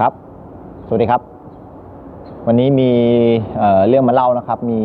ครับ สวัสดีครับ วันนี้มีเอ่อเรื่องมาเล่านะครับ มี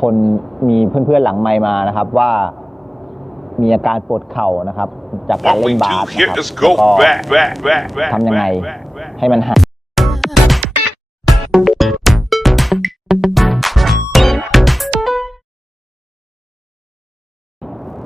คนมีเพื่อนๆหลังไมค์มานะครับ ว่ามีอาการปวดเข่านะครับ จากการ What เล่ we น do บาส here นะครับ is แล้ว go ก็ back, back, back, back, ทำยังไง back, back, back. ให้มันหาย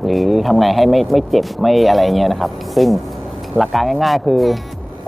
หรือทำไงให้ไม่ไม่เจ็บไม่อะไรเงี้ยนะครับ ซึ่งหลักการง่าย ๆ คือ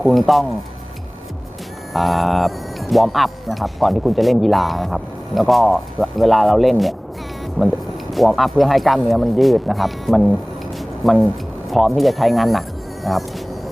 คุณต้องวอร์มอัพนะครับ ก่อนที่คุณจะเล่นกีฬานะครับ แล้วก็เวลาเราเล่นเนี่ย มันวอร์มอัพเพื่อให้กล้ามเนื้อมันยืดนะครับ มันมันพร้อมที่จะใช้งานหนักนะครับ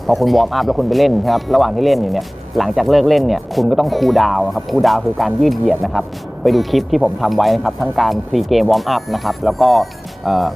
พอคุณวอร์มอัพแล้วคุณไปเล่นนะครับ ระหว่างที่เล่นอยู่เนี่ย หลังจากเลิกเล่นเนี่ย คุณก็ต้องคูลดาวนะครับ คูลดาวคือการยืดเหยียดนะครับ ไปดูคลิปที่ผมทำไว้นะครับ ทั้งการพรีเกมวอร์มอัพนะครับ แล้วก็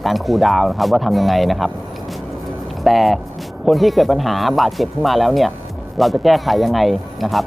การคูลดาวน์นะครับว่าทำยังไงนะครับ แต่คนที่เกิดปัญหาบาดเจ็บขึ้นมาแล้วเนี่ย เราจะแก้ไขยังไงนะครับ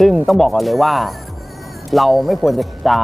ซึ่งต้องบอกก่อนเลยว่า เราไม่ควรจะจะ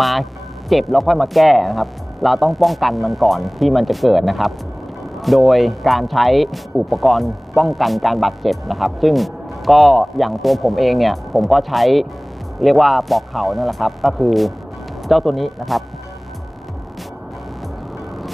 มาเจ็บแล้วค่อยมาแก้นะครับ เราต้องป้องกันมันก่อนที่มันจะเกิดนะครับ โดยการใช้อุปกรณ์ป้องกันการบาดเจ็บนะครับ ซึ่งก็อย่างตัวผมเองเนี่ยผมก็ใช้เรียกว่าปลอกเข่านั่นแหละครับ ก็คือเจ้าตัวนี้นะครับ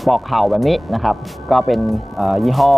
ปลอกเข่าแบบนี้นะครับ ก็เป็นยี่ห้อ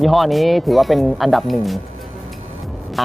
ยี่ห้อนี้ถือว่าเป็นอันดับหนึ่งอ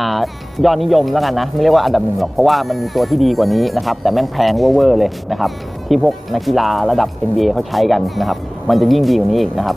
ยอดนิยมแล้วกันนะ ไม่เรียกว่าอันดับหนึ่งหรอกเพราะว่ามันมีตัวที่ดีกว่านี้นะครับ แต่แม่งแพงเวอร์เลยนะครับ ที่พวกนักกีฬาระดับ NBA เขาใช้กันนะครับ มันจะยิ่งดีกว่านี้อีกนะครับ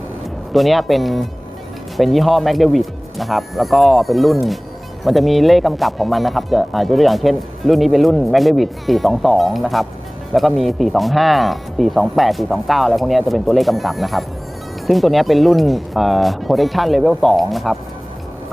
ตัวนี้เป็นเป็นยี่ห้อ m c d a v i d นะครับแล้วก็เป็นรุ่นมันจะมีเลขกำกับของมันนะครับจะอ่ายกตัวอย่างเช่น รุ่นนี้เป็นรุ่น m c d a v i d 422 นะครับแล้วก็มี 425 428 429 อะไรพวกนี้จะเป็นตัวเลขกำกับนะครับ ซึ่งตัวนี้เป็นรุ่น protection level 2 นะครับ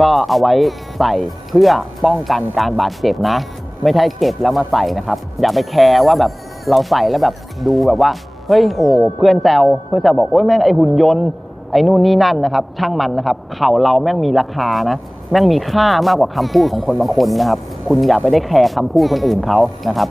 ก็เอาไว้ใส่เพื่อป้องกันการบาดเจ็บนะ ไม่ใช่เจ็บแล้วมาใส่นะครับ อย่าไปแคร์ว่าแบบเราใส่แล้วแบบดูแบบว่า เฮ้ยโอ้เพื่อนแซวเพื่อนแซวบอกโอ้ยแม่งไอหุ่นยนต์ไอ้นู่นนี่นั่นนะครับ ช่างมันนะครับเข่าเราแม่งมีราคานะ แม่งมีค่ามากกว่าคำพูดของคนบางคนนะครับ คุณอย่าไปได้แคร์คำพูดคนอื่นเขานะครับ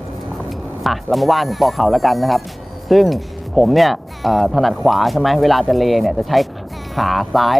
อะเรามาว่าถึงปอกเข่าแล้วกันนะครับ ซึ่งผมเนี่ย ถนัดขวาใช่ไหมเวลาจะเลเนี่ยจะใช้ขาซ้าย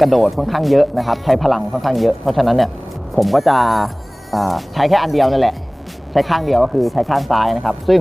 กระโดดค่อนข้างเยอะนะครับ ใช้พลังค่อนข้างเยอะ เพราะฉะนั้นเนี่ยผมก็จะใช้แค่อันเดียวนั่นแหละ ใช้ข้างเดียวก็คือใช้ข้างซ้ายนะครับ ซึ่ง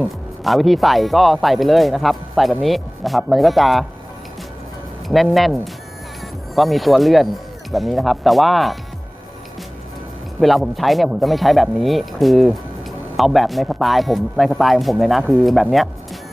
วิธีใส่ก็ใส่ไปเลยนะครับ ใส่แบบนี้นะครับ มันก็จะแน่นๆ ก็มีตัวเลื่อนแบบนี้นะครับ แต่ว่า เวลาผมใช้เนี่ยผมจะไม่ใช้แบบนี้ คือเอาแบบในสไตล์ผมในสไตล์ของผมเลยนะคือแบบเนี้ย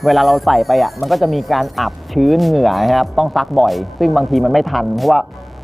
เวลาเราใส่ไปอะมันก็จะมีการอับชื้นเหงื่อนะครับต้องซักบ่อย ซึ่งบางทีมันไม่ทัน เพราะว่า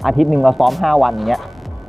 อาทิตย์หนึ่งเราซ้อม 5 วันอย่างเงี้ย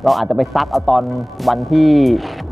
เราอาจจะไปซักเอาตอนวันที่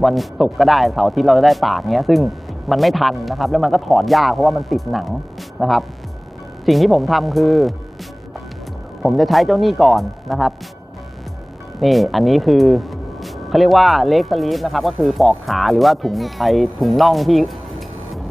วันศุกร์ก็ได้เสาร์อาที่เราจะได้ตากเงี้ยซึ่งมันไม่ทันนะครับ แล้วมันก็ถอดยากเพราะว่ามันติดหนังนะครับ สิ่งที่ผมทำคือ ผมจะใช้เจ้านี่ก่อนนะครับ นี่อันนี้คือเขาเรียกว่าเล็กสลีฟนะครับ ก็คือปอกขาหรือว่าถุงไอถุงน่องที่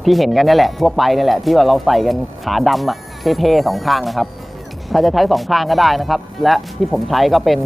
ที่เห็นกันนี่แหละทั่วไปนี่แหละที่ว่าเราใส่กันขาดำอะเท่ๆสองข้างนะครับใครจะใช้สองข้างก็ได้นะครับ และที่ผมใช้ก็เป็น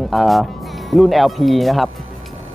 รุ่น LP นะครับ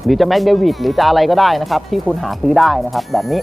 หรือจะแม็กเดวิดหรือจะอะไรก็ได้นะครับ ที่คุณหาซื้อได้นะครับ แบบนี้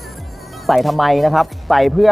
ใส่ทำไมนะครับ ใส่เพื่อ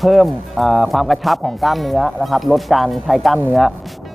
เพิ่มความกระชับของกล้ามเนื้อนะครับ ลดการใช้กล้ามเนื้อ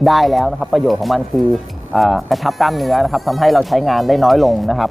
ได้แล้วนะครับ ประโยชน์ของมันคืออกระชับกล้ามเนื้อนะครับทำให้เราใช้งานได้น้อยลงนะครับ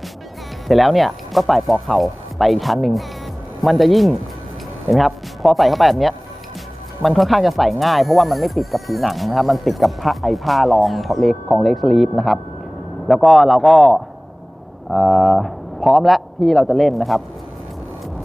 เสร็จแล้วเนี่ยก็ใส่ปลอกเข่าไปอีกชั้นหนึ่ง มันจะยิ่งเห็นไหมครับพอใส่เข้าไปแบบนี้มันค่อนข้างจะใส่ง่าย เพราะว่ามันไม่ติดกับผิวหนังนะครับ มันติดกับผ้าไอผ้ารองของเล็กของเล็กสลีปนะครับ แล้วก็เราก็พร้อมแล้วที่เราจะเล่นนะครับ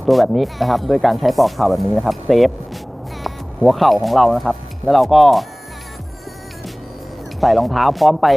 ตัวแบบนี้นะครับด้วยการใช้ปลอกเข่าแบบนี้นะครับเซฟหัวเข่าของเรานะครับ แล้วเราก็ ใส่รองเท้าพร้อมไป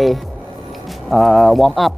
วอร์มอัพ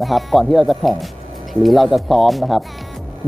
นะครับ ก่อนที่เราจะแข่งหรือเราจะซ้อมนะครับ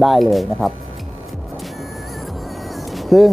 ได้เลยนะครับ ซึ่ง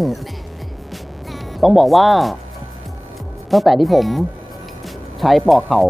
ต้องบอกว่า ตั้งแต่ที่ผมใช้ปอกเข่า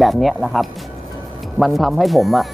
แบบนี้นะครับ มันทำให้ผมอะ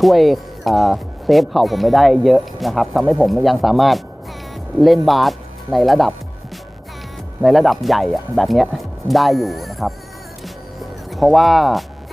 ช่วยเซฟเข่าผมไม่ได้เยอะนะครับทำให้ผมยังสามารถเล่นบาสในระดับ ในระดับใหญ่อะแบบนี้ได้อยู่นะครับ เพราะว่า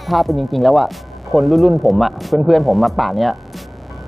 ถ้าเป็นจริง ๆ แล้วอะคนรุ่นๆผมอะเพื่อนๆผมมาป่านเนี้ย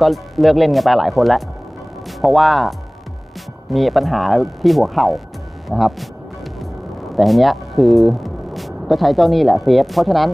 ก็เลิกเล่นกันไปหลายคนแล้ว เพราะว่า มีปัญหาที่หัวเข่านะครับ แต่ทีเนี้ยคือก็ใช้เจ้านี่แหละเซฟเพราะฉะนั้น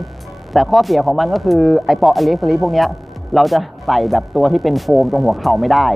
แต่ข้อเสียของมันก็คือไอปอกอเล็กสลีพวกเนี้ยเราจะใส่แบบตัวที่เป็นโฟมตรงหัวเข่าไม่ได้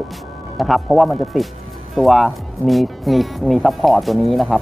นะครับ เพราะว่ามันจะติดตัวนีนีนีซัพพอร์ตตัวนี้นะครับ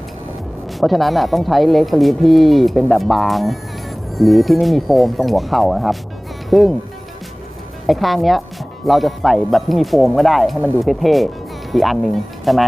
เพราะฉะนั้นอะต้องใช้เล็กสลีที่เป็นแบบบาง หรือที่ไม่มีโฟมตรงหัวเข่านะครับ ซึ่งไอ้ข้างเนี้ยเราจะใส่แบบที่มีโฟมก็ได้ให้มันดูเท่ๆ อีกอันหนึ่งใช่ไหม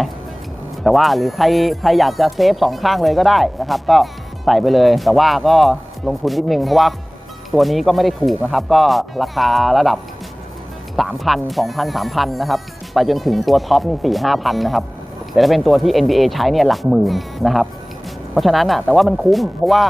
แต่ว่าหรือใครใครอยากจะเซฟสองข้างเลยก็ได้นะครับ ก็ใส่ไปเลย แต่ว่าก็ลงทุนนิดนึงเพราะว่าตัวนี้ก็ไม่ได้ถูกนะครับ ก็ราคาระดับ 3,000 2,000 3,000นะครับไปจนถึงตัวท็อปนี่4 5,000นะครับ แต่ถ้าเป็นตัวที่ NBA ใช้เนี่ยหลักหมื่นนะครับเพราะฉะนั้นอะแต่ว่ามันคุ้มเพราะว่า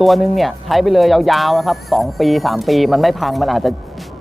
ตัวหนึ่งเนี่ยใช้ไปเลยยาวๆนะครับ 2 ปี 3 ปีมันไม่พังมันอาจจะ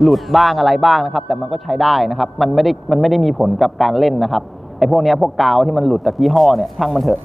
หลุดบ้างอะไรบ้างนะครับ แต่มันก็ใช้ได้นะครับ มันไม่ได้มันไม่ได้มีผลกับการเล่นนะครับไอ้พวกนี้พวกกาวที่มันหลุดจากยี่ห้อเนี่ยช่างมันเถอะ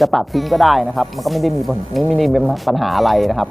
จะตัดทิ้งก็ได้นะครับ มันก็ไม่ได้มีผลไม่ไม่ได้มีปัญหาอะไรนะครับ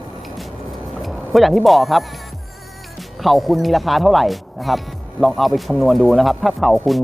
ก็อย่างที่บอกครับเข่าคุณมีราคาเท่าไหร่นะครับ ลองเอาไปคำนวณดูนะครับ ถ้าเข่าคุณ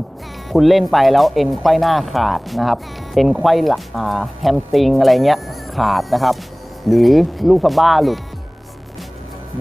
คุณเล่นไปแล้วเอ็นไขว้หน้าขาดนะครับ เอ็นไขว้ลังอ่าแฮมสตริงอะไรเงี้ยขาดนะครับ หรือลูกสะบ้าหลุด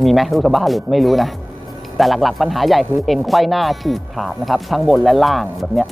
มีไหมลูกสะบ้าหลุดไม่รู้นะ แต่หลักๆ ปัญหาใหญ่คือเอ็นไขว้หน้าฉีกขาดนะครับทั้งบนและล่างแบบเนี้ย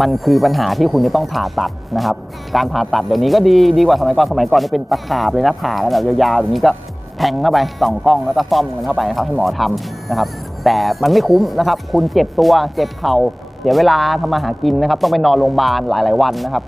มันคือปัญหาที่คุณจะต้องผ่าตัดนะครับ การผ่าตัดเดี๋ยวนี้ก็ดีดีกว่าสมัยก่อนสมัยก่อนนี่เป็นตะขาบเลยนะผ่ากันแบบยาวๆเดี๋ยวนี้ก็แทงเข้าไปส่องกล้องแล้วก็ซ่อมกันเข้าไปนะครับให้หมอทำนะครับ แต่มันไม่คุ้มนะครับ คุณเจ็บตัวเจ็บเข่าเสียเวลาทำมาหากินนะครับ ต้องไปนอนโรงพยาบาลหลาย ๆ วันนะครับ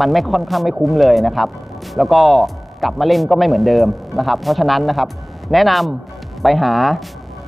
มันไม่ค่อนข้างไม่คุ้มเลยนะครับ แล้วก็กลับมาเล่นก็ไม่เหมือนเดิมนะครับ เพราะฉะนั้นนะครับ แนะนำไปหา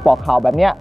ปลอกเข่าแบบเนี้ย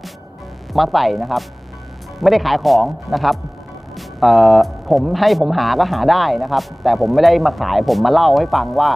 มาใส่นะครับ ไม่ได้ขายของนะครับเอ่อผมให้ผมหาก็หาได้นะครับ แต่ผมไม่ได้มาขายผมมาเล่าให้ฟังว่า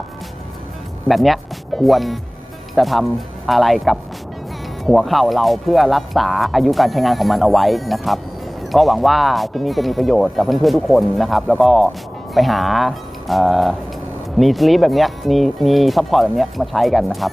แบบเนี้ยควรจะทำอะไรกับหัวเข่าเราเพื่อรักษาอายุการใช้งานของมันเอาไว้นะครับ ก็หวังว่าคลิปนี้จะมีประโยชน์กับเพื่อนๆทุกคนนะครับ แล้วก็ไปหานีสลีปแบบเนี้ยมีมีซัพพอร์ตแบบเนี้ยมาใช้กันนะครับ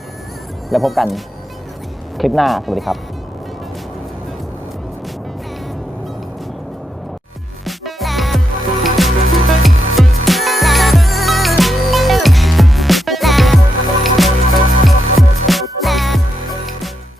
แล้วพบกัน คลิปหน้า สวัสดีครับ